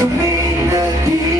to me